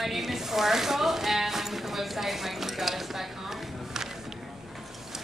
My name is Oracle, and I'm with the website MikeyGoddess.com.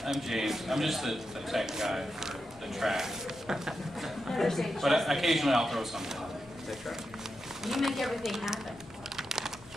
I'm James. I'm just the, the tech guy for the track. But occasionally I'll throw something. On it. You make everything happen.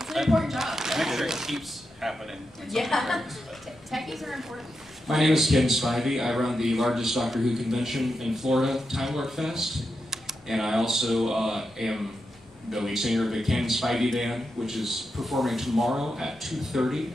It's an important job. I make sure it keeps happening. Yeah. breaks, Techies are important. My name is Ken Spivey. I run the largest Doctor Who convention in Florida, Time Warp Fest. And I also uh, am the lead singer of the Ken Spivey Band, which is performing tomorrow at 2.30.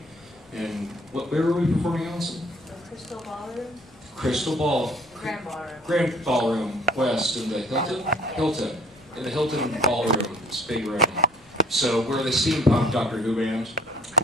And what, where are we performing, Allison? Crystal Ballroom? Crystal Ball, Grand Ballroom. Grand Ballroom West in the Hilton, Hilton, in the Hilton Ballroom. It's big room. So we're the steampunk Doctor Who band.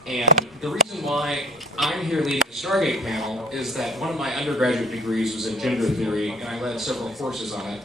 And the reason why I'm here leading the Stargate panel is that one of my undergraduate degrees was in gender theory, and I led several courses on it.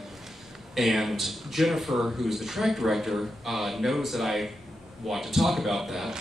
And Jennifer, who's the track director, uh, knows that I want to talk about that.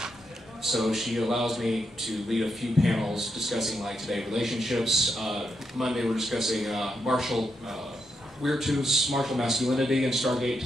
So she allows me to lead a few panels discussing, like today, relationships. Uh, Monday, we're discussing uh, martial, uh, weird martial masculinity in Stargate.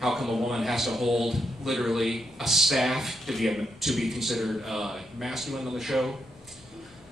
How come a woman has to hold literally a staff to be to be considered uh, masculine on the show?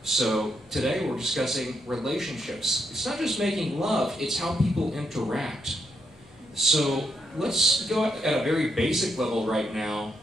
So today we're discussing relationships. It's not just making love; it's how people interact. So let's go at a very basic level right now.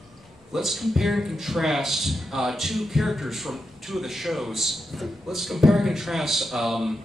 Let's compare and contrast uh, two characters from two of the shows. Let's compare and contrast um,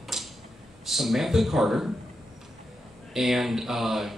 Samantha Carter and uh,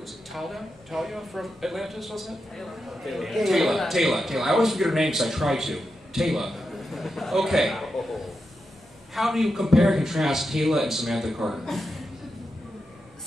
was it Talia? Talia from Atlantis, wasn't it? Teyla. Teyla. Teyla. I always forget her name because I try to. Teyla. Okay. How do you compare and contrast Teyla and Samantha Carter?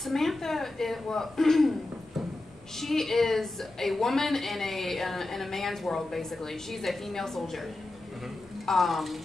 Samantha, it, well, she is a woman in a uh, in a man's world. Basically, she's a female soldier. Um,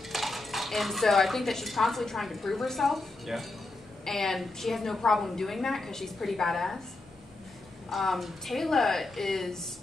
and so I think that she's constantly trying to prove herself, Yeah. and she has no problem doing that because she's pretty badass. Um, Teyla is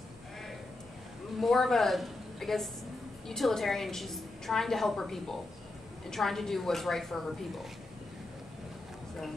more of a, I guess, utilitarian. She's trying to help her people and trying to do what's right for her people. So.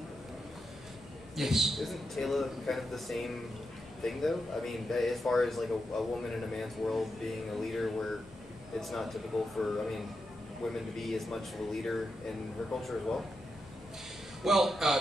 Yes. Isn't Teyla kind of the same thing though? I mean, as far as like a, a woman in a man's world being a leader, where it's not typical for, I mean, women to be as much of a leader in her culture as well. Well, uh,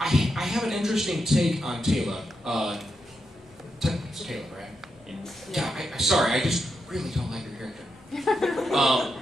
I, I have an interesting take on Teyla. Uh, it's Teyla, right? Yeah. I, I, sorry, I just really don't like her character. um,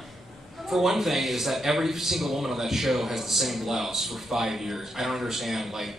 for one thing, is that every single woman on that show has the same blouse for five years. I don't understand. Like,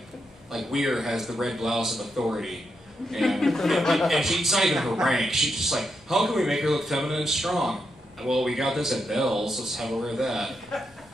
like Weir has the red blouse of authority, and, and she's not even her rank. She's just like, how can we make her look feminine and strong? Well, we got this at Bell's. Let's have her wear that.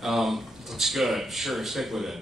Um, looks good. Sure, stick with it.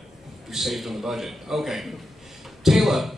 You saved on the budget. Okay. Teyla,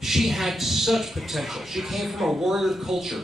she had such potential. She came from a warrior culture.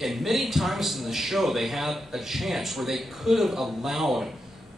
And many times in the show, they had a chance where they could have allowed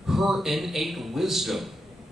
her innate wisdom,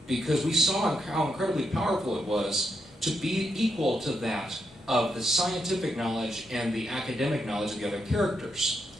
because we saw how incredibly powerful it was to be equal to that of the scientific knowledge and the academic knowledge of the other characters.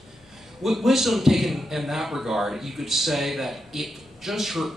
With wisdom taken in that regard, you could say that it just her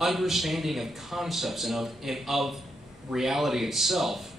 understanding of concepts and of, and of reality itself.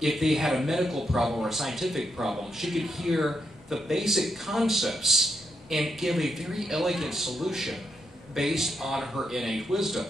If they had a medical problem or a scientific problem, she could hear the basic concepts and give a very elegant solution based on her innate wisdom.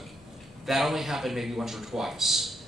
That only happened maybe once or twice.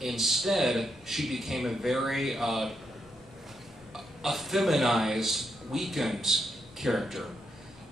Instead, she became a very uh, effeminized, weakened character.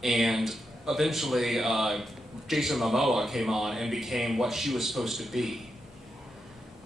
And eventually, uh, Jason Momoa came on and became what she was supposed to be.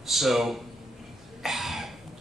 So,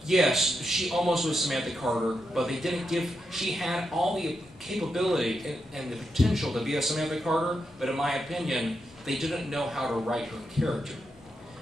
yes, she almost was Samantha Carter, but they didn't give. She had all the capability and, and the potential to be a Samantha Carter, but in my opinion, they didn't know how to write her character.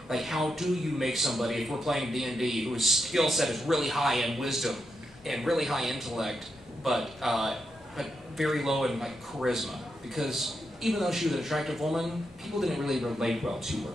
Like, how do you make somebody, if we're playing D and D, whose skill set is really high in wisdom and really high intellect, but uh, but very low in like charisma? Because even though she was an attractive woman, people didn't really relate well to her.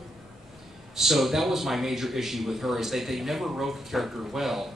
So that was my major issue with her is that they never wrote the character well.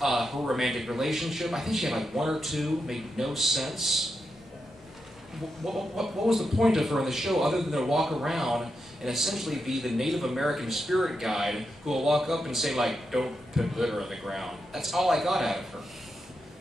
Uh, her romantic relationship, I think she had like one or two, made no sense. What, what, what was the point of her in the show other than to walk around and essentially be the Native American spirit guide who will walk up and say like, "Don't put glitter on the ground." That's all I got out of her.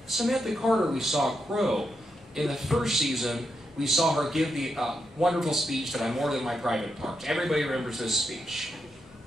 Samantha Carter, we saw grow. In the first season, we saw her give the uh, wonderful speech that I'm more than my private parts. Everybody remembers this speech.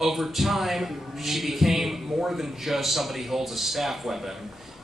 Over time, she became more than just somebody who holds a staff weapon.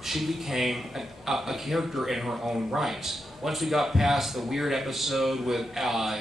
She became a, a, a character in her own right. Once we got past the weird episode with uh,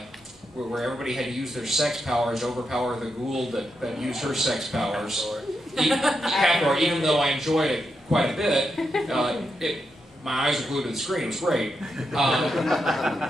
where, where everybody had to use their sex powers to overpower the ghoul that, that used her sex powers. Hathor, even though I enjoyed it quite a bit, uh, it, my eyes were glued to the screen. It was great. Um,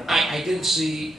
I, I didn't see.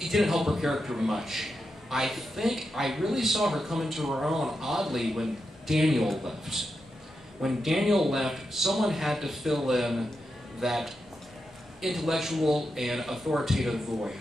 It didn't help her character much. I think I really saw her come into her own oddly when Daniel left. When Daniel left, someone had to fill in that intellectual and authoritative void.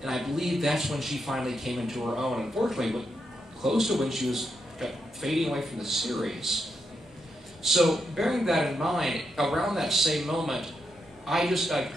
And I believe that's when she finally came into her own. Unfortunately, but close to when she was fading away from the series. So, bearing that in mind, around that same moment, I just, I,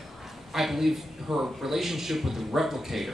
I believe her relationship with the replicator.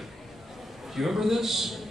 Do you remember this?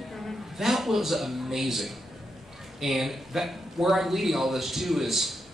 That was amazing. And that where I'm leading all this to is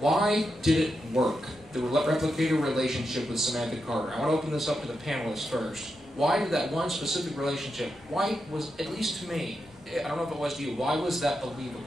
why did it work? The replicator relationship with Samantha Carter. I want to open this up to the panelists first. Why did that one specific relationship, why was, at least to me, I don't know if it was to you, why was that believable?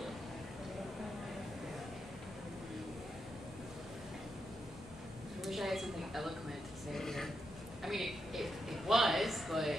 I wish I had something eloquent to say here. I mean, it, it, it was, but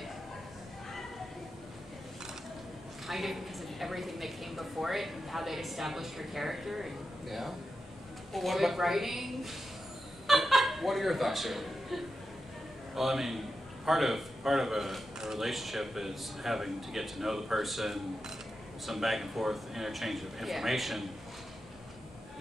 kind of because of everything that came before it and how they established her character and Yeah? Well, what about, writing. what are your thoughts here? Well, I mean, part of, part of a, a relationship is having to get to know the person, some back and forth interchange of Yeah. information.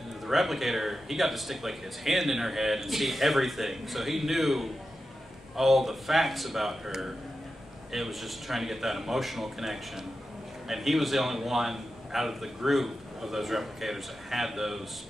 And the replicator, he got to stick like his hand in her head and see everything, so he knew all the facts about her. It was just trying to get that emotional connection. And he was the only one out of the group of those replicators that had those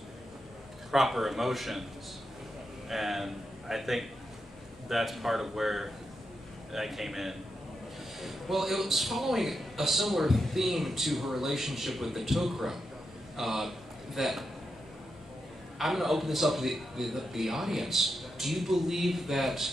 proper emotions. And I think that's part of where that came in. Well, it was following a similar theme to her relationship with the Tok'ra. Uh, that I'm going to open this up to the, the, the audience. Do you believe that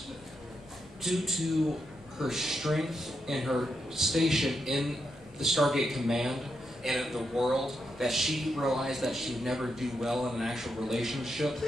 due to her strength and her station in the Stargate Command and the world, that she realized that she'd never do well in an actual relationship,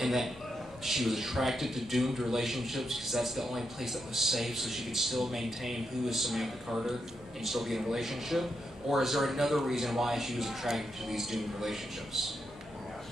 and that she was attracted to doomed relationships because that's the only place that was safe, so she could still maintain who is Samantha Carter and still be in a relationship? Or is there another reason why she was attracted to these doomed relationships?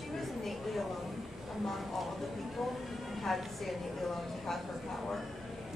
She was innately alone among all of the people and had to stay innately alone to have her power.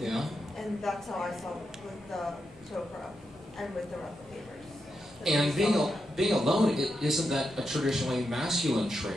Yeah. And that's how I saw with the Tok'ra and with the replicators. That And being al- being alone, is isn't that a traditionally masculine trait?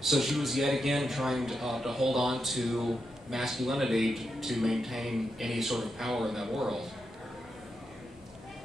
So she was yet again trying to, uh, to hold on to masculinity to, to maintain any sort of power in that world.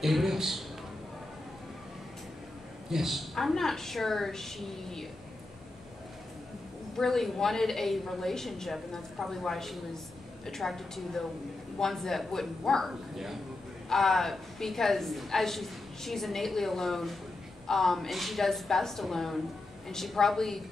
Anybody else? Yes. I'm not sure she really wanted a relationship, and that's probably why she was attracted to the ones that wouldn't work. Yeah. Uh, because as she's she's innately alone, um, and she does best alone, and she probably,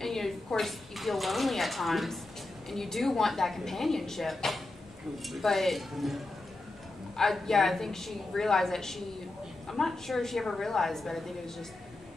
and you of course, you feel lonely at times, and you do want that companionship, but I yeah, I think she realized that she, I'm not sure if she ever realized, but I think it was just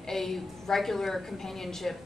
a regular companionship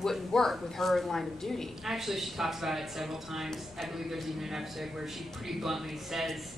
wouldn't work with her line of duty. Actually, she talks about it several times. I believe there's even an episode where she pretty bluntly says,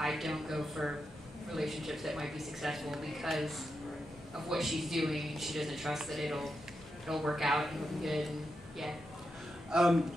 I don't go for relationships that might be successful because of what she's doing. She doesn't trust that it'll it'll work out and it'll be good. And yeah, Um,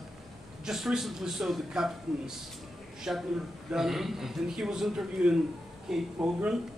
just recently saw the captain's Shatner done, Mhm, and he was interviewing Kate Mulgrew,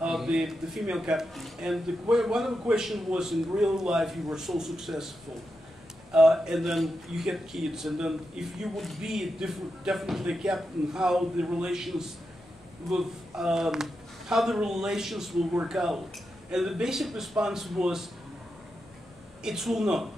uh, Mhm. the, the female captain. And the que- one of the questions was in real life you were so successful, uh, and then you had kids, and then if you would be definitely a captain, how the relations with um, how the relations will work out. And the basic response was, it will not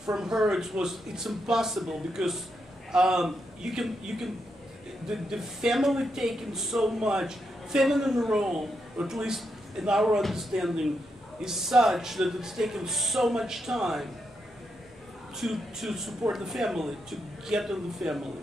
from her it was it's impossible because um, you can you can the, the family taken so much feminine role or at least in our understanding is such that it's taken so much time to to support the family, to get in the family.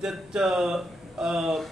That uh, uh,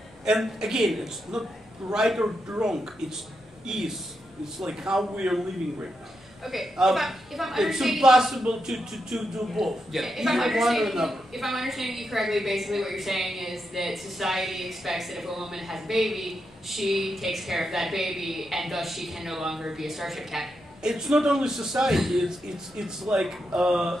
and again, it's not right or wrong. It's is. It's like how we are living right now. Okay, Um, if I'm, if I'm It's understanding. impossible to, to, to do both. Yeah. If I'm Either one or understanding, you, if I'm understanding you correctly, basically what you're saying is that society expects that if a woman has a baby, she takes care of that baby, and thus she can no longer be a starship captain. It's not only society. It's it's it's like uh,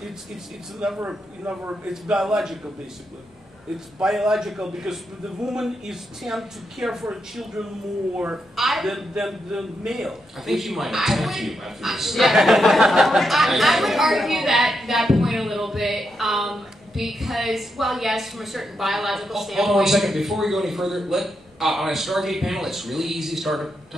it's it's it's another another. It's biological basically. It's biological because the woman is tend to care for children more I than than the male. I think she might I attack would- you after this. I, I would argue that that point a little bit, um, because well, yes, from a certain biological Hold standpoint. hold on one second. Before we go any further, let uh, on a Stargate panel, it's really easy to start to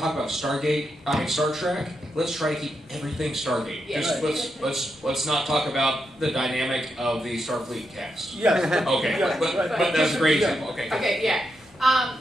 talk about Stargate. I mean Star Trek. Let's try to keep everything Stargate. Yeah. Just Right. let's let's let's not talk about the dynamic of the Starfleet cast. Yes. Okay, Yeah, but, right. but that's a great Yeah. example. Okay. Okay, yeah. Um,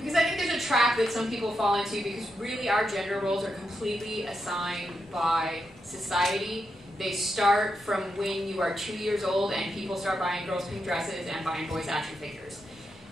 because I think there's a trap that some people fall into because really our gender roles are completely assigned by society. They start from when you are two years old and people start buying girls' pink dresses and buying boys' action figures.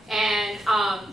And, um,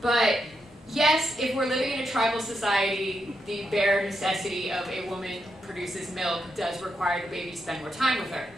but yes, if we're living in a tribal society, the bare necessity of a woman produces milk does require the baby to spend more time with her.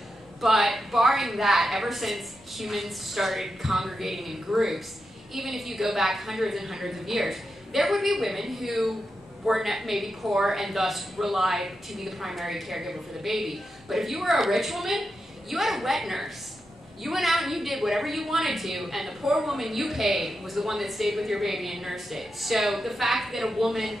But barring that, ever since humans started congregating in groups, even if you go back hundreds and hundreds of years, there would be women who were maybe poor and thus relied to be the primary caregiver for the baby. But if you were a rich woman, you had a wet nurse. You went out and you did whatever you wanted to, and the poor woman you paid was the one that stayed with your baby and nursed it. So the fact that a woman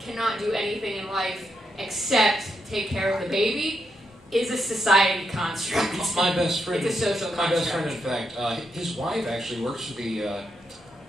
cannot do anything in life except take care of the baby is a society construct. It's my best friend. It's a social My best construct. friend, in fact, uh, his wife actually works for the uh,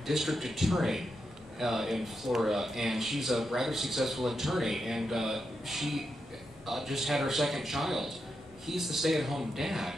district attorney uh, in Florida, and she's a rather successful attorney, and uh, she uh, just had her second child. He's the stay-at-home dad,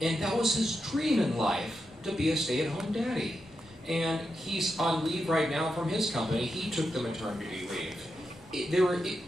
and that was his dream in life to be a stay-at-home daddy. And he's on leave right now from his company. He took the maternity leave. It, there it,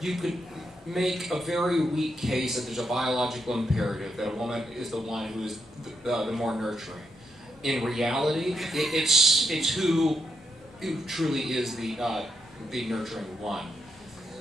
you could make a very weak case that there's a biological imperative that a woman is the one who is the, the more nurturing. In reality, it, it's it's who who truly is the uh, the nurturing one.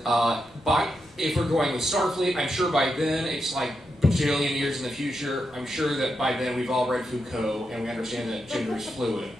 Uh, by if we're going with Starfleet, I'm sure by then it's like bajillion years in the future. I'm sure that by then we've all read Foucault and we understand that gender is fluid.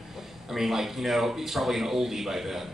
I mean, like you know, it's probably an oldie by then.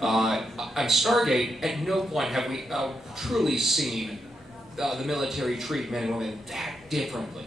Uh, on Stargate, at no point have we uh, truly seen uh, the military treat men and women that differently.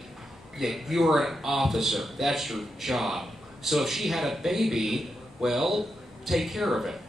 Yeah, you're an officer. That's your job. So if she had a baby, well, take care of it.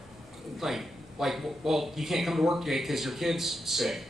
Like, like, well, you can't come to work today because your kid's sick.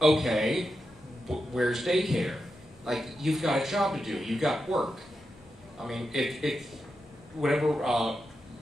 Okay, where's daycare? Like, you've got a job to do. You've got work. I mean, if, if whenever uh,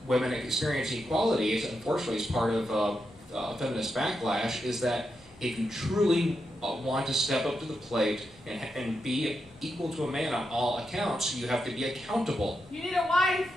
women experience equality, it's unfortunately is part of uh, uh, feminist backlash. Is that if you truly uh, want to step up to the plate and, and be equal to a man on all accounts, you have to be accountable. You need a wife.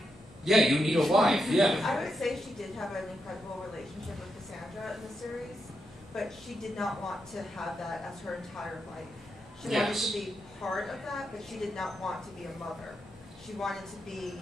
Yeah, you need a wife. Yeah. I would say she did have an incredible relationship with Cassandra in the series, but she did not want to have that as her entire life. She wanted to be part of that, but she did not want to be a mother. She wanted to be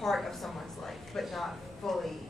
part of someone's life, but not fully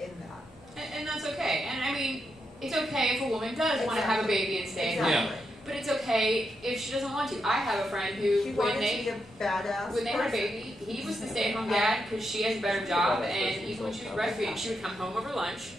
in that. And, and that's okay. And I mean, it's okay if a woman does want to have a baby and stay at Yeah. Home. But it's okay if she doesn't want to. I have a friend who, She when wanted to they be a badass when they had a baby, he was the stay-at-home dad because she has a better job, and even when she was breastfeeding, she would come home over lunch.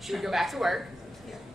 She would go back to work.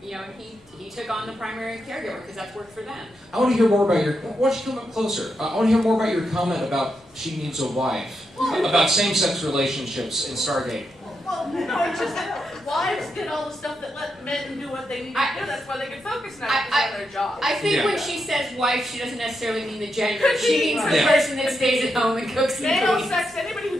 You know, and he he took on the primary caregiver because that's worked for them. I want to hear more about your. Why don't you come up closer? Uh, I want to hear more about your comment about she needs a wife, about same-sex relationships in Stargate. Well, no, it's just that wives did all the stuff that let men do what they need I- to do. That's why they can focus now I- because on their job. I think Yeah. when she says wife, she doesn't necessarily mean the gender. Could She be. means the Yeah. person that stays at home and cooks and Anal cleans. sex, anybody who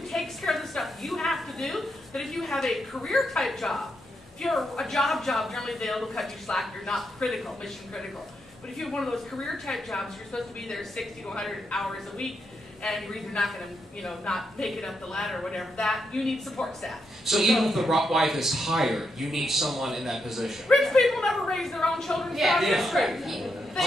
takes care of the stuff you have to do, but if you have a career type job, if you're a job job, generally they'll cut you slack, you're not critical, mission critical. But if you have one of those career type jobs, you're supposed to be there sixty to hundred hours a week, and you're either not gonna, you know, not make it up the ladder or whatever, that, you need support staff. So even if the wife is hired, you need someone in that position. Rich people never raise their own children, Yeah. so Yeah. that's straight. He- They, they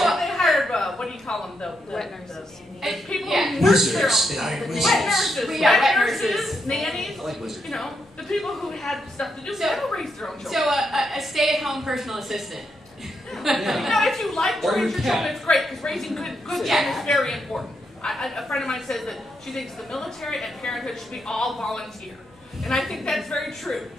hired, uh, what do you call them, the, the. Wet the- nurses. And people Yeah. who nurse their own. They hired Wet nurses, We got wet wet nurses, nurses. nannies, I like wizards. you know, the people who had stuff to do, So- they don't raise their own children. uh, a, a stay-at-home personal assistant. You know, if you like to Or your raise your children, it's great, because raising good, good Yeah. children is very important. I, I, a friend of mine says that she thinks the military and parenthood should be all volunteer. And I think that's very true,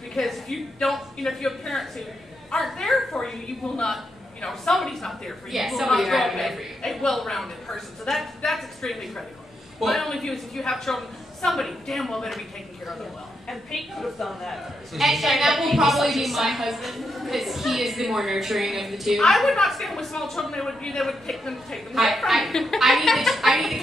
because if you don't, you know, if you have parents who aren't there for you, you will not, you know, somebody's not there for you. Yeah, you will somebody not grow be there a- for you. A well-rounded person, so that's, that's extremely critical. My only view is if you have children, somebody damn well better be taking care of them well. And Pete could have done that. And, and that will probably be my husband because he is the more nurturing of the two. I would not stand with small children, they would, be they would take them, take them I, away from you. I, I need the I need the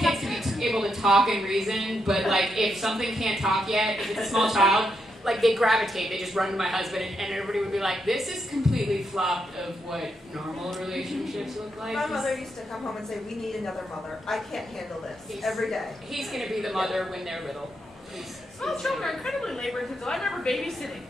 kids to be able to talk and reason, but like if something can't talk yet, if it's a small child, like they gravitate, they just run to my husband, and, and everybody would be like, "This is completely flopped of what normal relationships look like." My mother used to come home and say, we need another mother. I can't handle this, He's- every day. He's gonna be the mother when they're little. He's- Small children are incredibly labor intensive. I remember babysitting.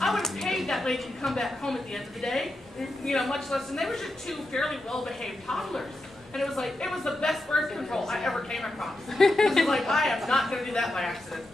I would have paid that lady to come back home at the end of the day, you know, much less, and they were just two fairly well-behaved toddlers. And it was like, it was the best birth control I ever came across. It was like, I am not gonna do that by accident.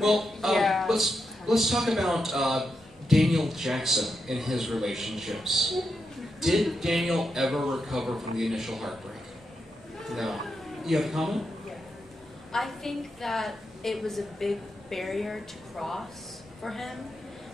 Well, um, Yeah. let's let's talk about uh, Daniel Jackson and his relationships. Did Daniel ever recover from the initial heartbreak? No. You have a comment? Yeah. I think that it was a big barrier to cross for him,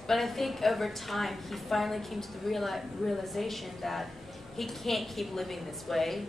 but I think over time he finally came to the reali- realization that he can't keep living this way,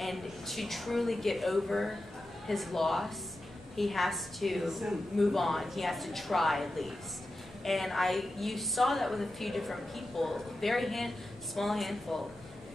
and to truly get over his loss, he has to move on. He has to try at least. And I, you saw that with a few different people, very hand, small handful,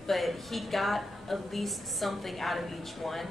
but he got at least something out of each one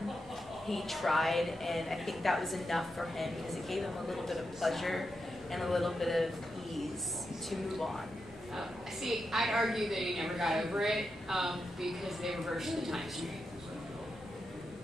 he tried, and I think that was enough for him because it gave him a little bit of pleasure and a little bit of ease to move on. Uh, see, I'd argue that he never got over it um, because they reversed the time stream.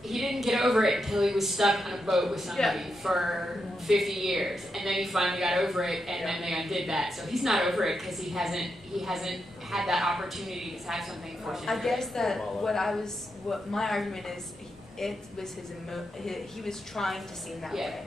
He didn't get over it until he was stuck on a boat with somebody for 50 years, and then he finally got over it, and then they undid that. So he's not over it because he hasn't he hasn't had that opportunity to have something forced. I guess that what I was, what my argument is, it was his emo, he, he was trying to seem that Yeah. way.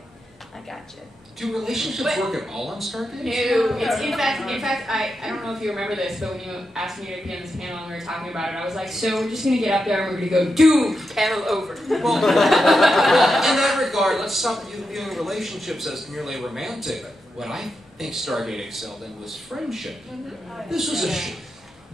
I gotcha. Do relationships But- work at all on Stargate? No, it's in fact, in fact, I, I don't know if you remember this, but when you asked me to be on this panel and we were talking about it, I was like, so we're just gonna get up there and we're gonna go, do panel over. Well, well, in that regard, let's stop viewing relationships as merely romantic. What I think Stargate excelled in was friendship. Mm-hmm. This was a. Sh-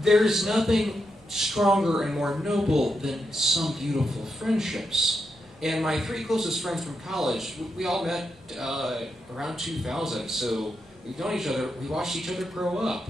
there's nothing stronger and more noble than some beautiful friendships. And my three closest friends from college, we, we all met uh, around 2000, so we've known each other. We watched each other grow up,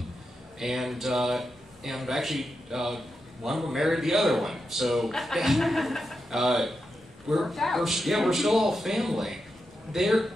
and uh, and actually, uh, one of them married the other one. So. Yeah. Uh, we're, we're yeah we're still all family. They're,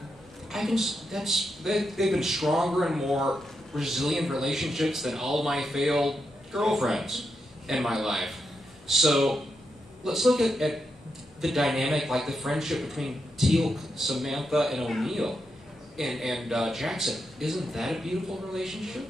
I can, that's, they, they've been stronger and more resilient relationships than all my failed girlfriends in my life. So let's look at, at the dynamic, like the friendship between Teal'c, Samantha, and O'Neill, and and uh, Jackson. Isn't that a beautiful relationship?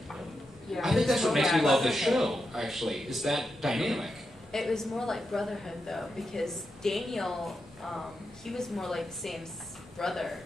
Yeah. I think that's what makes me love this show. Actually, is that dynamic. It was more like brotherhood though, because Daniel, um, he was more like Sam's brother,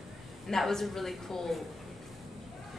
and that was a really cool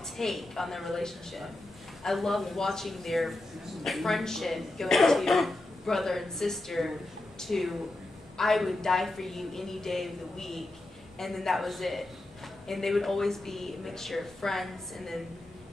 take on their relationship. I loved watching their friendship go to brother and sister to I would die for you any day of the week, and then that was it. And they would always be a mixture of friends and then,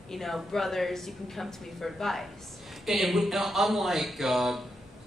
you know, brothers. You can come to me for advice. And, and unlike uh,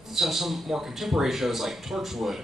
some, some more contemporary shows like Torchwood,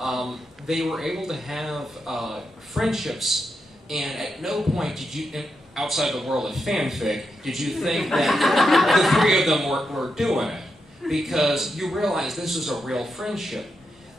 um, they were able to have uh, friendships, and at no point did you, outside the world of fanfic, did you think that the three of them were, were doing it. Because you realize this is a real friendship.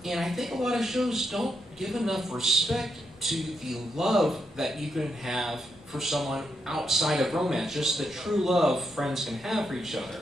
And I think a lot of shows don't give enough respect to the love that you can have for someone outside of romance, just the true love friends can have for each other.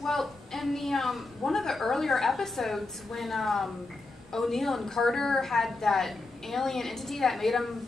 Well, in the um, one of the earlier episodes, when um, O'Neill and Carter had that alien entity that made them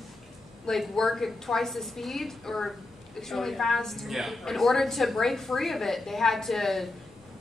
like work at twice the speed or extremely Oh, yeah. fast, Yeah. in order to break free of it, they had to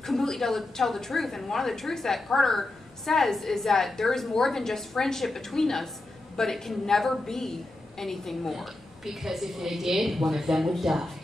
completely tell, tell the truth. And one of the truths that Carter says is that there is more than just friendship between us, but it can never be anything more. Because if they did, one of them would die.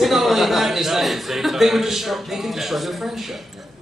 Well, not only that is That that was a they would time. destroy, they can destroy their friendship.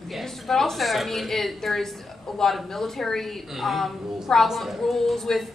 Yes. But also, I mean, it, there is a lot of military Mhm. um, Rules problem rules with,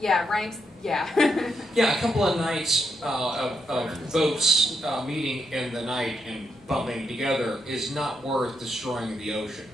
yeah, ranks. Yeah. Yeah, a couple of nights uh, of, of boats uh, meeting in the night and bumping together is not worth destroying the ocean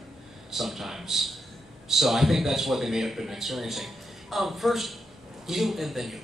sometimes. So I think that's what they may have been experiencing. Um, first, you and then you.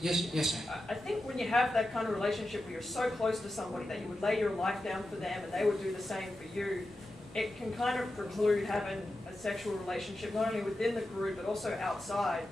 Yes, yes, ma'am. I I think when you have that kind of relationship where you're so close to somebody that you would lay your life down for them and they would do the same for you, it can kind of preclude having a sexual relationship, not only within the group, but also outside.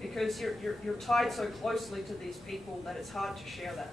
Because you're, you're, you're tied so closely to these people that it's hard to share that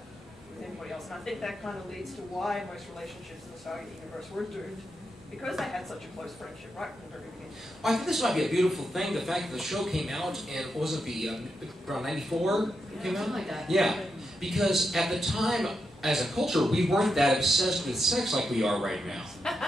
with anybody else. And I think that kind of leads to why most relationships in the Stargate universe were doomed, because they had such a close friendship right from the very beginning. Well, I think this might be a beautiful thing. The fact that the show came out and what was it the um, around '94 came out? Like that. Yeah, because at the time, as a culture, we weren't that obsessed with sex like we are right now.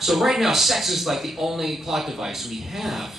So right now, sex is like the only plot device we have.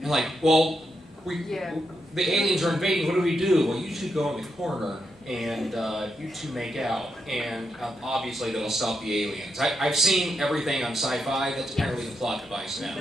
And like, well, we, Yeah. The aliens are invading. What do we do? Well, you two go in the corner and uh, you two make out, and um, obviously that'll stop the aliens. I, I've seen everything on sci-fi. That's apparently the plot device now.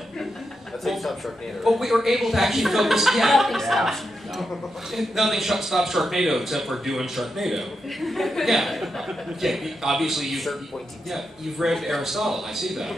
That's how you stop Sharknado. But we were able to actually focus. Yeah, Yeah. Nothing sh- stops Sharknado except for doing Sharknado. Yeah. Yeah, obviously you Shark pointy. yeah, you've read Aristotle, I see that.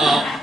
Um,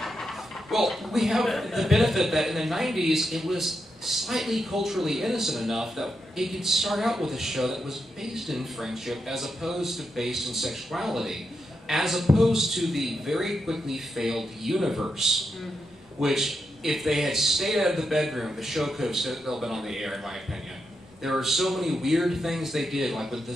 well, we have the benefit that in the 90s it was slightly culturally innocent enough that it could start out with a show that was based in friendship as opposed to based in sexuality, as opposed to the very quickly failed universe, mm-hmm. which if they had stayed out of the bedroom, the show could have still been on the air, in my opinion. There are so many weird things they did, like with the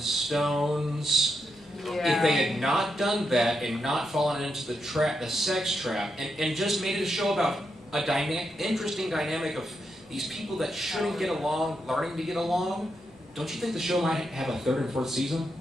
stones, if they had not done that and not fallen into the trap, the sex trap, and, and just made it a show about a dyna- interesting dynamic of these people that shouldn't get along, learning to get along, don't you think the show might have a third and fourth season?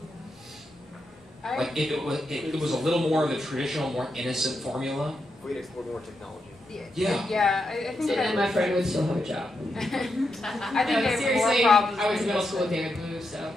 I, Like if it was, it, it was a little more of the traditional, more innocent formula. We'd explored more technology. Yeah. yeah, I, I think So that my friend would still have a job. I think No, they have more seriously, problems. I was in middle school with David Blue, so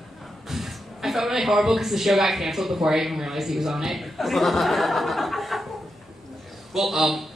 I felt really horrible because the show got canceled before I even realized he was on it. Well, um,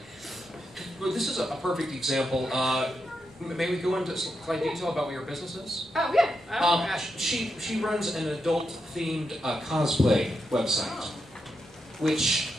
well, this is a, a perfect example. Uh, m- may we go into slight detail about what your business is? Oh yeah. Oh, Um, she she runs an adult-themed uh, cosplay website, which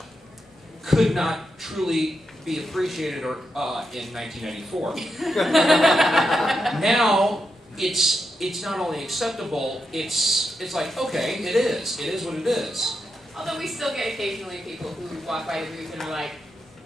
could not truly be appreciated or uh, in 1994. now it's it's not only acceptable, it's it's like okay, it is, it is what it is. Although we still get occasionally people who walk by the booth and are like,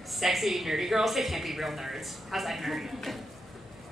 sexy nerdy girls, they can't be real nerds. How's that nerdy?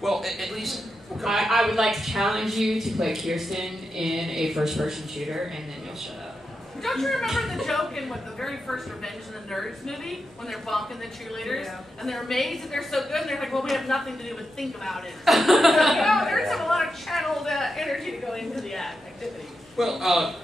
Well, at, at least I, I would like to challenge you to play Kirsten in a first person shooter and then you'll shut up. Don't you remember the joke in what the very first Revenge of the Nerds movie when they're bonking the cheerleaders Yeah. and they're amazed that they're so good and they're like, well, we have nothing to do but think about it. so, you know, there's a lot of channeled uh, energy to go into the activity. Well, uh,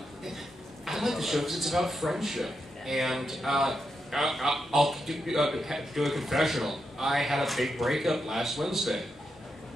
I like the show because it's about friendship, and uh, I, I'll do, uh, do a confessional. I had a big breakup last Wednesday.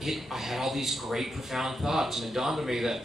It, I had all these great, profound thoughts, and it dawned on me that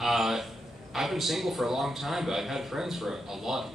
uh, I've been single for a long time, but I've had friends for a long,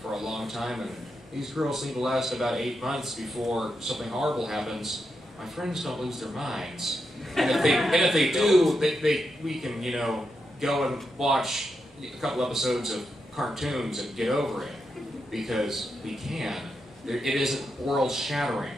for a long time, and these girls seem to last about eight months before something horrible happens. My friends don't lose their minds, and if they and if they do, they, they we can you know go and watch a couple episodes of cartoons and get over it because we can. There, it isn't world shattering.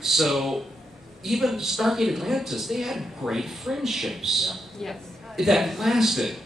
So even Stargate Atlantis, they had great friendships Yes. that lasted.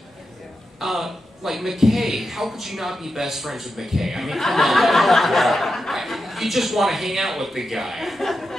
Uh, like McKay, how could you not be best friends with McKay? I mean, come on. you just want to hang out with the guy.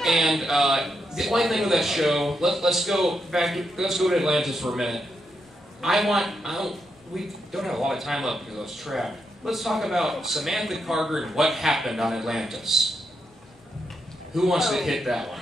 And uh, the only thing with that show, let, let's go back. To, let's go to Atlantis for a minute. I want. I don't. We don't have a lot of time left because I was trapped. Let's talk about Samantha Carter and what happened on Atlantis. Who wants to hit that one?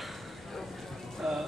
Uh,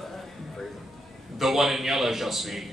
The one in yellow shall speak.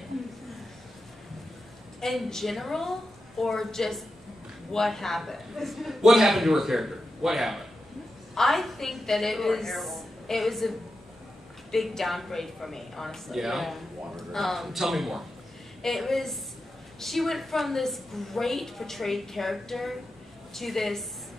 In general, or just what happened. What happened to her character? What happened? I think that it was it was a big downgrade for me, honestly. Yeah. Um, Tell me more. it was she went from this great portrayed character to this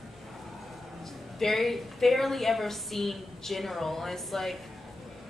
very barely ever seen general. And it's like,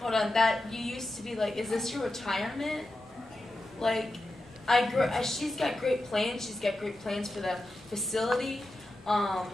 hold on, that you used to be like, is this your retirement? Like, I gr- uh, she's got great plans. She's got great plans for the facility, um,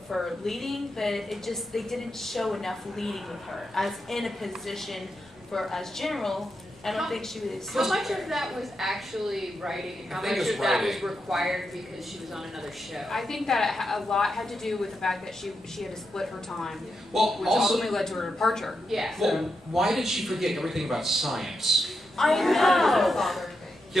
for leading, but it just they didn't show enough leading with her as in a position for as general. I don't How- think she was. How much of that was actually writing and I how think much it's of that was writing. required because she was on another show? I think that it ha- a lot had to do with the fact that she she had to split her time, Well, which also, ultimately led to her departure. Yeah. well, why did she forget everything about science? I know. Father thing. You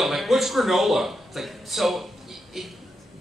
know, like what's granola? It's like so. It,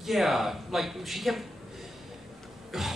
yeah, like she kept.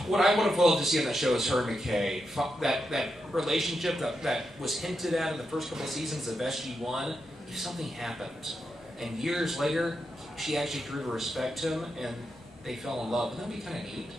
What I would have loved to see on that show is her and McKay. That that relationship that, that was hinted at in the first couple of seasons of SG One. If something happened, and years later, she actually grew to respect him, and they fell in love, wouldn't that be kind of neat?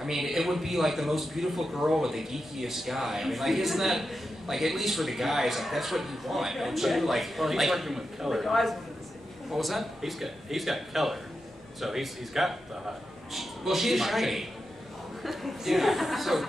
I mean, it would be like the most beautiful girl with the geekiest guy. I mean, like, isn't that like at least for the guys? Like, that's what you want, don't you? Like, Well, he's like working with Keller. guys wanted to see. what was that? He's got he's got Keller, so he's he's got the hot. Well, she is shiny. Yeah. So,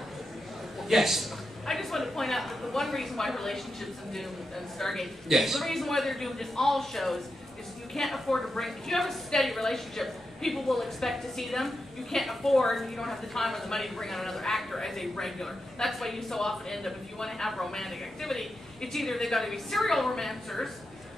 yes, I just want to point out that the one reason why relationships in Doom and uh, Stargate, Yes. the reason why they're doomed in all shows is you can't afford to bring. If you have a steady relationship, people will expect to see them. You can't afford. You don't have the time or the money to bring on another actor as a regular. That's why you so often end up. If you want to have romantic activity, it's either they've got to be serial romancers.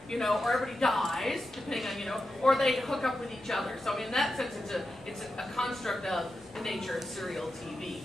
You know, or everybody dies, depending on you know, or they hook up with each other. So I mean, in that sense, it's a it's a, construct of the nature of serial TV.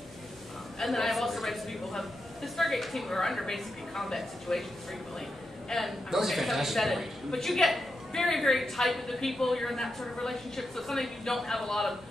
Um, and then I've also read some people have the Stargate team are under basically combat situations frequently. And I'm That's a sorry, I haven't said it, but you get very, very tight with the people you're in that sort of relationship. So something you don't have a lot of,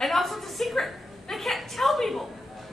and also it's a secret. They can't tell people.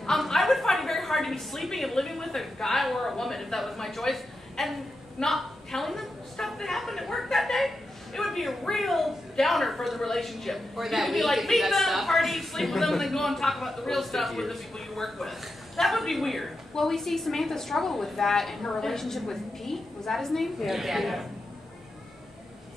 Um, I would find it very hard to be sleeping and living with a guy or a woman if that was my choice, and not telling them stuff that happened at work that day. It would be a real downer for the relationship. Or that You that could be like, if you meet them, stuff. party, sleep with them, and then go and talk about the real stuff with the people you work with. That would be weird. Well, we see Samantha struggle with that in her relationship with Pete. Was that his name? Yeah.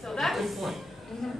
So that's good point. Mm-hmm.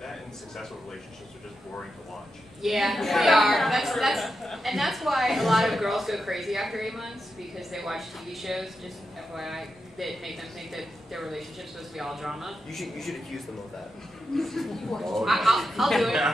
That and successful relationships are just boring to watch. Yeah, they are. That's that's and that's why a lot of girls go crazy after eight months because they watch TV shows. Just FYI, that make them think that their relationship's supposed to be all drama. You should you should accuse them of that. I, I'll, I'll do it.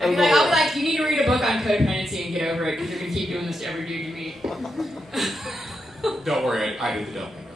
I'll be like, I'll be like, you need to read a book on codependency and get over it because you're gonna keep doing this to every dude you meet. Don't worry, I, I do the doping.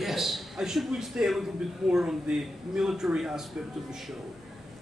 yes. I should we stay a little bit more on the military aspect of the show.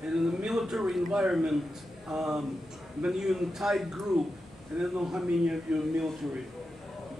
And in the military environment, um, when you're in a tight group, I don't know how many of you are military.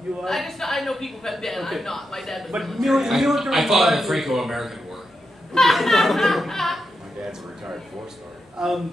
You I are, just I know people have been. Okay. I'm not. My dad was. but military. mil- military I, I fought in the Franco-American War. My dad's a retired four-star. um,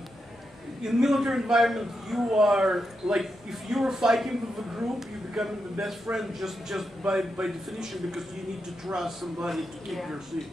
in military environment, you are like if you're fighting with a group, you become the best friend just just by by definition because you need to trust somebody to keep Yeah. your six.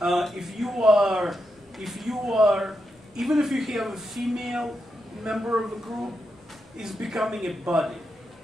Uh, if you are, if you are, even if you have a female member of the group, is becoming a buddy.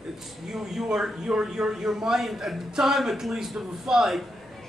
It's you, you are your your your mind at the time at least of a fight.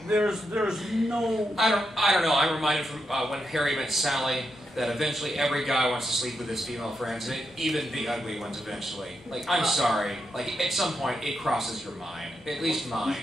There's there's no I don't, I don't know. I'm reminded from uh, when Harry met Sally that eventually every guy wants to sleep with his female friends, and even the ugly ones eventually. Like, I'm sorry. Like, at some point, it crosses your mind. At least mine.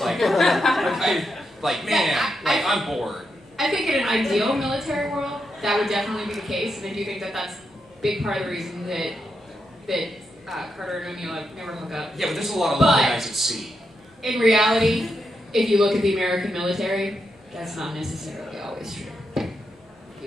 Like, I, like man, Yeah, I- like I- I'm bored. I think in an ideal military world, that would definitely be the case, and I do think that that's a big part of the reason that that uh, Carter and O'Neill have never hook up. Yeah, but there's a lot of But- guys at sea. In reality, if you look at the American military, that's not necessarily always true.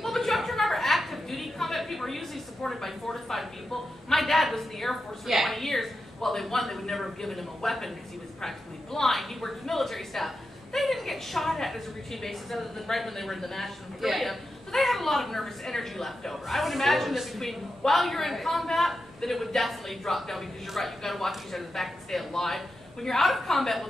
Well, but you have to remember, active duty combat people are usually supported by four to five people. My dad was in the Air Force for Yeah. 20 years. Well, they one, they would never have given him a weapon because he was practically blind. He worked military staff. They didn't get shot at as a routine basis, other than right when they were in the National Pavilion. So they had a lot of nervous energy left over. I would imagine that between while you're in combat, that it would definitely drop down because you're right. You've got to watch each other's back and stay alive. When you're out of combat, well,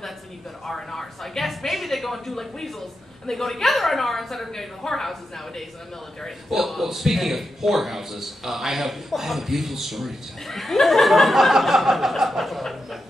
that's when you go to R and R. So I guess maybe they go and do like weasels, and they go together in R instead of going to the whorehouses nowadays in the military. Well, well, speaking of whorehouses, uh, I have I have a beautiful story to tell.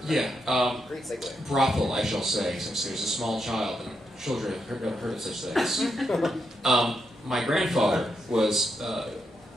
yeah, um, Great segue. brothel, I shall say, since there's a small child and children have heard, never heard of such things. um, my grandfather was uh,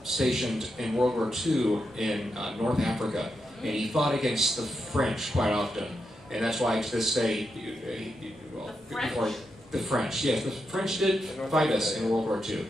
stationed in World War II in uh, North Africa, and he fought against the French quite often, and that's why to this day, you- you- you- well, The French? or the French, yes, the French did In fight Africa, us in. World War II,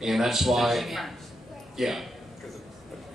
and that's why, yeah.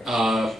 Uh,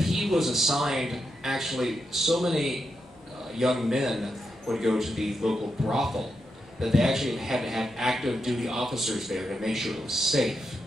he was assigned, actually, so many uh, young men would go to the local brothel that they actually had to have active duty officers there to make sure it was safe.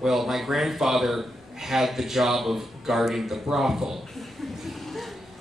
Well, my grandfather had the job of guarding the brothel.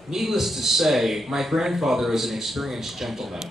Needless to say, my grandfather is an experienced gentleman.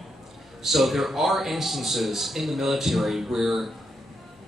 So there are instances in the military where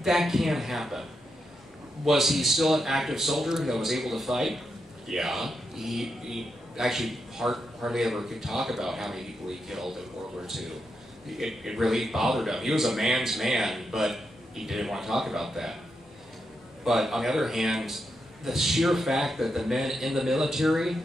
that can happen. Was he still an active soldier that was able to fight? Yeah. He, he actually hard, hardly ever could talk about how many people he killed in World War II. It, it really bothered him. He was a man's man, but he didn't want to talk about that. But on the other hand, the sheer fact that the men in the military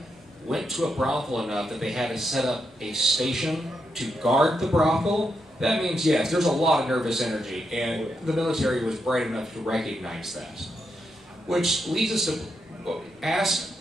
went to a brothel enough that they had to set up a station to guard the brothel, that means yes, there's a lot of nervous energy, and the military was bright enough to recognize that. Which leads us to ask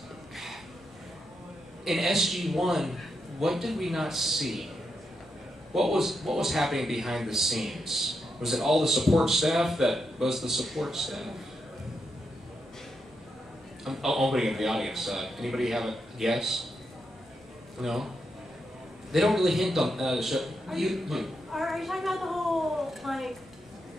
in SG1, what did we not see? What was what was happening behind the scenes? Was it all the support staff that was the support staff? I'm I'm opening up the audience. Uh, anybody have a guess? No. They don't really hint on uh, show. You, you. Are, are you talking about the whole like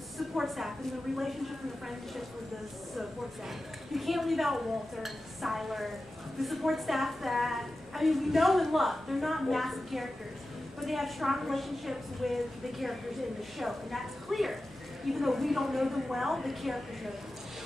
support staff and the relationship and the friendships with the support staff? You can't leave out Walter, Siler, the support staff that I mean we know and love. They're not massive characters, but they have strong relationships with the characters in the show, and that's clear. Even though we don't know them well, the characters know them.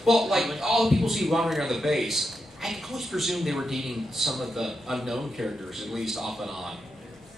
Well, like all the people see wandering around the base, I always presumed they were dating some of the unknown characters, at least off and on.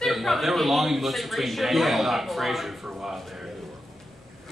They're probably There were dating longing because looks between ratio Daniel Yeah. and Doc people Fraiser for a while there.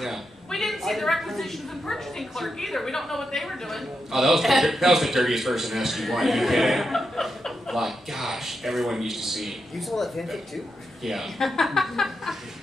Yeah. We didn't see the requisitions and purchasing clerk either. We don't know what they were doing. Oh, that was the, that was the dirtiest person in SG1. Are you kidding? Like, gosh, everyone used to see. You saw that fanfic too? Yeah.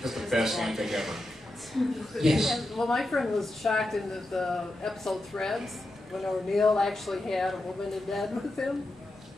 That's the best fanfic ever. Yes. And, well, my friend was shocked in the, the episode threads when O'Neill actually had a woman in bed with him.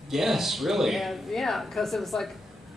Yes, really. And yeah, because it was like,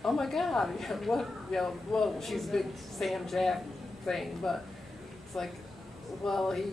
oh my God, what, you know, well, she's a big Sam Jack thing, but it's like, well, he,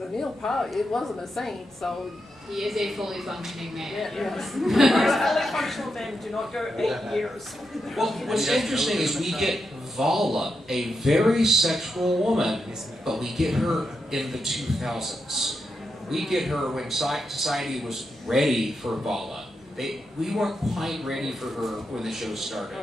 O'Neill probably, it wasn't a saint, so He is a fully functioning man. yeah, yes. Fully functional men do not go eight years. Well, what's interesting is we get Vala, a very sexual woman, but we get her in the 2000s. We get her when society was ready for Vala. They, we weren't quite ready for her when the show started.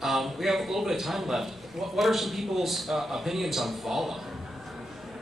Um, we have a little bit of time left. What, what are some people's uh, opinions on Vala?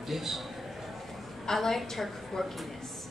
Yes. I liked her quirkiness.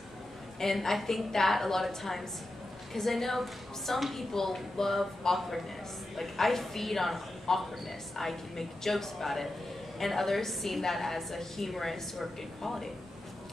And I think that a lot of times, because I know some people love awkwardness. Like, I feed on awkwardness, I can make jokes about it. And others see that as a humorous or good quality.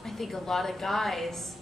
I think a lot of guys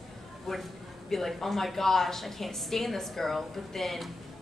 would be like, oh my gosh, I can't stand this girl. But then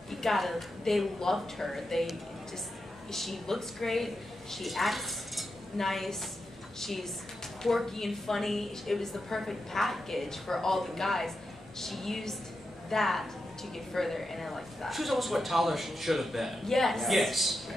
you gotta, they loved her. They just, she looks great, she acts nice, she's quirky and funny. It was the perfect package for all the guys. She used that to get further, and I liked that. She was almost what Teyla sh- should have been. Yes. Yes.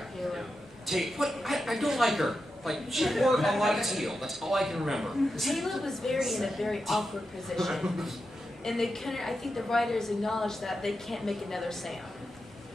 Take what? I, I don't like her. Like she wore a lot of teal. That's all I can remember. Mm-hmm. Teyla was very in a very awkward position, and they couldn't. I think the writers acknowledged that they can't make another Sam,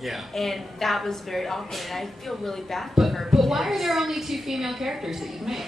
Yeah. and that was very awkward. And I feel really bad for her. but why are there only two female characters that you make?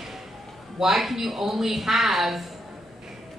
Why can you only have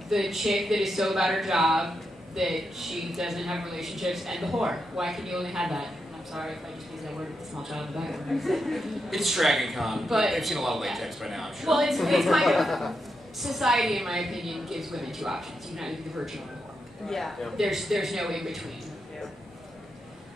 the chick that is so about her job that she doesn't have relationships and the whore? Why can you only have that? I'm sorry if I just use that word with a small child in the background. It's Dragon Con. But- I've seen a lot of latex by now. I'm sure. well, it's, it's kind of society, in my opinion, gives women two options. You can either be the virgin or the whore. Yeah. There's there's no in between.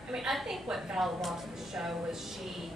I mean, I think what Val brought to the show was she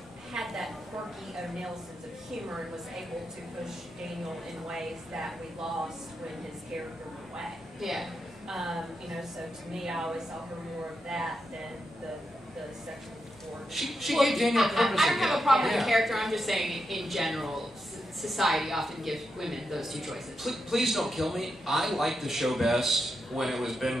had that quirky O'Neill sense of humor and was able to push Daniel in ways that we lost when his character went away. Yeah. Um, you know, so to me, I always saw her more of that than the, the sexual force. She, she Well, gave Daniel I, I- I don't again. have a problem with the character. I'm just saying, in, in general, society often gives women those two choices. Please, please don't kill me. I liked the show best when it was Ben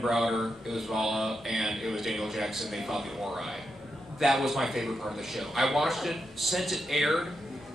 Browder, it was Vala, and it was Daniel Jackson. They fought the Ori. That was my favorite part of the show. I watched it since it aired,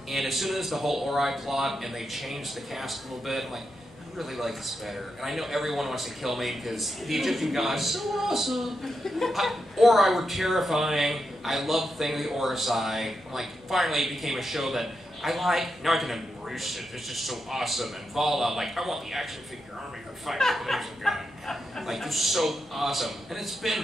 and as soon as the whole Ori plot and they changed the cast a little bit, I'm like, I really like this better. And I know everyone wants to kill me because the Egyptian gods so awesome. I, Ori were terrifying. I loved the thing the Orici. Like, finally, it became a show that I like. Now I can embrace it. It's just so awesome. And Vala, like, I want the action figure army to fight with the laser gun. Like, it's so awesome. And it's Ben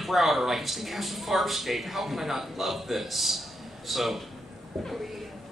Browder. Like, it's the cast of Farscape. How can I not love this? So,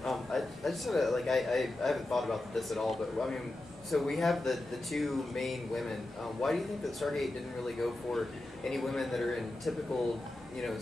Um, I, I just sort of like I, I, I haven't thought about this at all, but I mean, so we have the, the two main women. Um, why do you think that Stargate didn't really go for any women that are in typical, you know,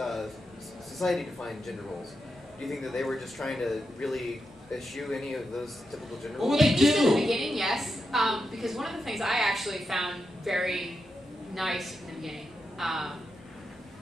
uh, society defined gender roles? Do you think that they were just trying to really eschew any of those typical gender What roles? would they At least in the beginning, yes. Um, because one of the things I actually found very nice in the beginning, um,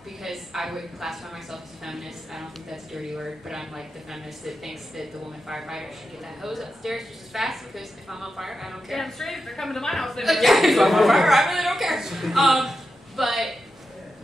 because I would classify myself as a feminist. I don't think that's a dirty word, but I'm like the feminist that thinks that the woman firefighter should get that hose upstairs just as fast because if I'm on fire, I don't care. Damn straight, if they're coming to my house, then. yeah, if I'm on fire, I really don't care. Um, but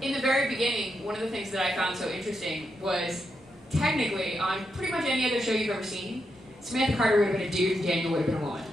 in the very beginning, one of the things that I found so interesting was technically on pretty much any other show you've ever seen, Samantha Carter would have been a dude and Daniel would have been a woman.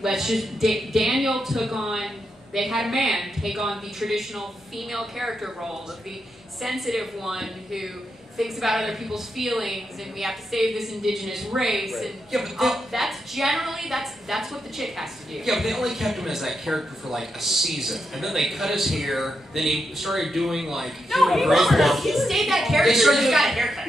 Let's just da- Daniel took on. They had a man take on the traditional female character role of the sensitive one who thinks about other people's feelings, and we have to save this indigenous race. Right. And yeah, but uh, that's generally that's that's what the chick has to do. Yeah, but they only kept him as that character for like a season, and then they cut his hair. Then he started doing like No, human he, growth hormone. he stayed that character. They He started just got a haircut.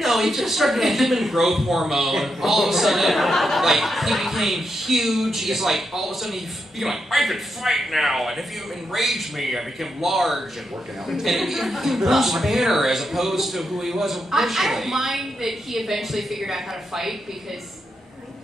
No, he just started doing human growth hormone. All of a sudden, like he became huge. He's like all of a sudden he became like I can fight now, and if you enrage me, I become large and Working out. and he became Bruce Banner as opposed to who he was I, I originally. don't mind that he eventually figured out how to fight because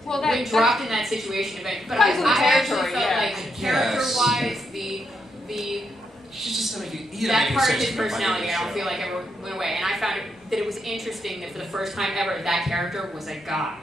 Well, when dropped in that situation, event, but I, Depends on the I actually felt yeah. like character-wise, the the She's just not making, he didn't that part of his to me by the personality, I don't feel like ever went away, and I found it, that it was interesting that for the first time ever, that character was a guy.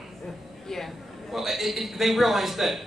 Yeah. Well, it, it, they realized that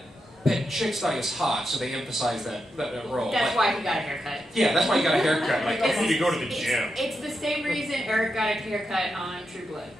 that chicks thought he was hot, so they emphasized that that, that role. That's Like- why he got a haircut. Yeah, that's why he got a haircut. Like, It's- I need to go to the it's- gym. It's the same reason Eric got a haircut on True Blood,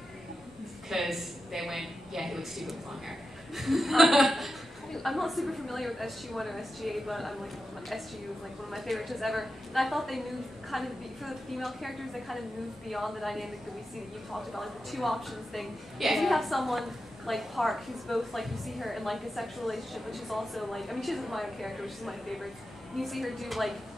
because they went, yeah, he looks stupid with long hair. I mean, I'm not super familiar with SG1 or SGA, but I'm like SGU is like one of my favorite shows ever. And I thought they moved kind of be, for the female characters, they kind of moved beyond the dynamic that we see that you talked about, like the two options thing. Because Yeah. you have someone like Park, who's both like you see her in like a sexual relationship, but she's also like I mean she's a minor character, which is my favorite. You see her do like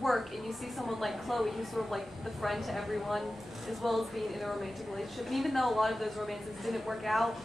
work, and you see someone like Chloe, who's sort of like the friend to everyone, as well as being in a romantic relationship. And even though a lot of those romances didn't work out,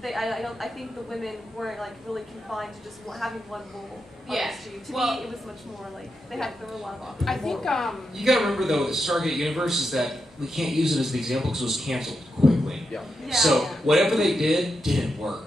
they I, I don't I think the women weren't like really confined to just having one role. On Yeah. SG. To Well- me, it was much more like they had there were a lot of options. I think um You gotta remember though, the Stargate universe is that we can't use it as the example because it was canceled quickly. Yeah. Yeah. So whatever they did didn't work.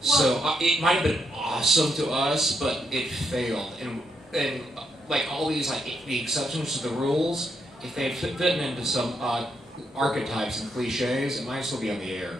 so uh, it might have been awesome to us, but it failed. And and uh, like all these like the exceptions to the rules, if they had fit, fit into some uh, archetypes and cliches, it might still be on the air.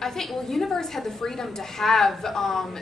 I think well, Universe had the freedom to have um,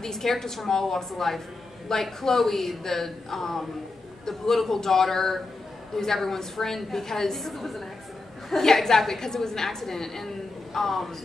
these characters from all walks of life, like Chloe, the um, the political daughter, who's everyone's friend, because because it was an accident. yeah, exactly, because it was an accident. And um,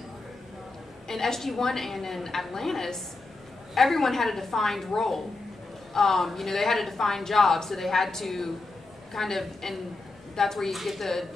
in SG One and in Atlantis, everyone had a defined role. Um, you know, they had a defined job, so they had to kind of, and that's where you get the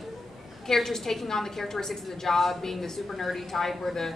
characters taking on the characteristics of the job, being the super nerdy type or the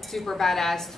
super badass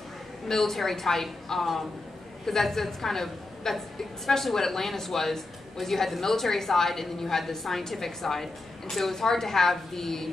military type. Um, because that's that's kind of that's especially what Atlantis was. Was you had the military side and then you had the scientific side, and so it was hard to have the,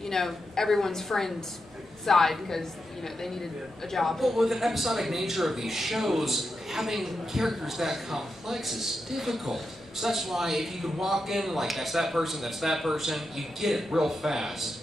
you know, everyone's friend side because you know they needed a job. Well, with the episodic nature of these shows, having characters that complex is difficult. So that's why if you could walk in like that's that person, that's that person, you get it real fast.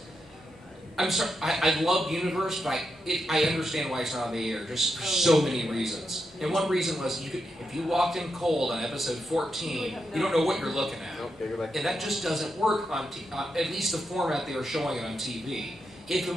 I'm sorry, I, I love Universe, but I, it, I understand why it's not on the air, just for so many reasons. And one reason was you could, if you walked in cold on episode 14, you don't know what you're looking at. Okay, go back. And that just doesn't work on, t- uh, at least the format they are showing it on TV. If it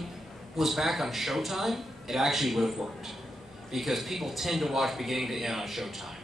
was back on Showtime, it actually would have worked. Because people tend to watch beginning to end on Showtime.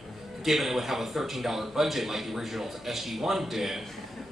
Given it would have a $13 budget like the original SG1 did,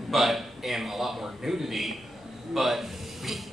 but, and a lot more nudity, but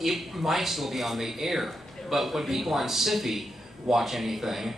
it might still be on the air. But when people on SyFy watch anything,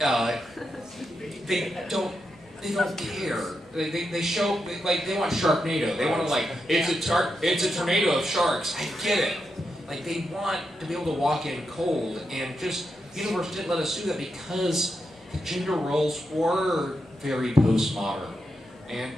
uh, they don't they don't care. They, they, they show they, like they want Sharknado. They want to like it's a tar- it's a tornado of sharks. I get it. Like they want to be able to walk in cold and just Universe didn't let us do that because the gender roles were very postmodern. And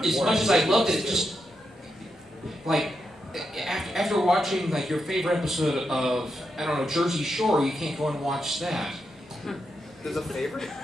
as much as I loved it, just like after, after watching like your favorite episode of I don't know Jersey Shore, you can't go and watch that. There's a favorite?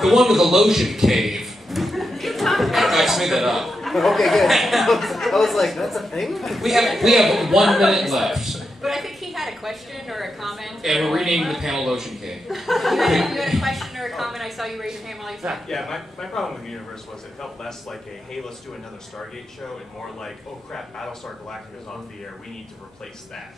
The one with the lotion cave. I just made that up. okay, good. I was like, that's a thing? We have we have one minute left, But I think he had a question or a comment. and we're renaming the panel Lotion Cave. You had, you had a question or a comment, I saw you raise your hand while you said. Yeah, my, my problem with the universe was it felt less like a, hey, let's do another Stargate show, and more like, oh crap, Battlestar Galactica's off the air, we need to replace that.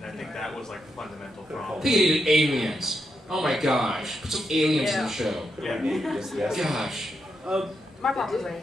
And I think that was like the fundamental problem. They needed aliens. Oh my gosh, put some aliens in the show. Yeah. Gosh. Uh, My problem was I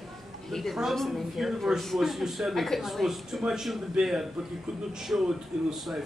The hated most of problem the main with Universe was you said I it couldn't relate. was too much in the bad, but you could not show it in a sci-fi.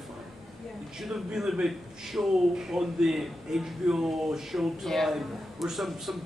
Yeah. It should have been a bit show on the HBO, Showtime, Yeah. or some some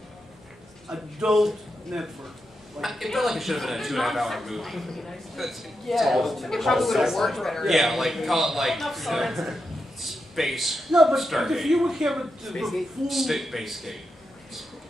adult network. Like, It felt like it should have been a two and a half hour movie. That's, Yeah. It probably would have worked better. yeah, like call it like you know, space. no, but, but Stargate. if you would have it uh, Space full Sta- Base gate.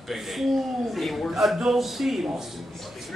Big full adult themes,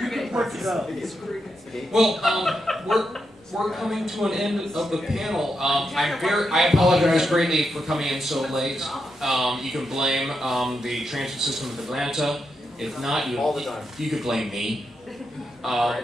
you could work it. Well, um, we're we're coming to an end of the panel. Um, I'm very I apologize greatly for coming in so late. Um, you can blame um, the transit system of Atlanta. If not, you All the time. you could blame me. Um,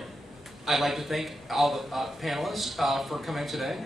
I'd like to thank all the uh, panelists uh, for coming today.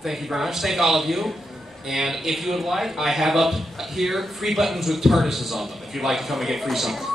Thank you very much. Thank all of you. And if you would like, I have up here free buttons with TARDISes on them. If you'd like to come and get free something.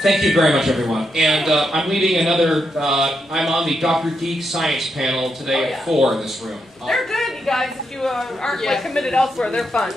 Thank you very much, everyone. And uh, I'm leading another. Uh, I'm on the Dr. Geek Science panel today Oh, at four in this room. They're good, you guys. If you uh, aren't Yeah. like committed elsewhere, they're fun.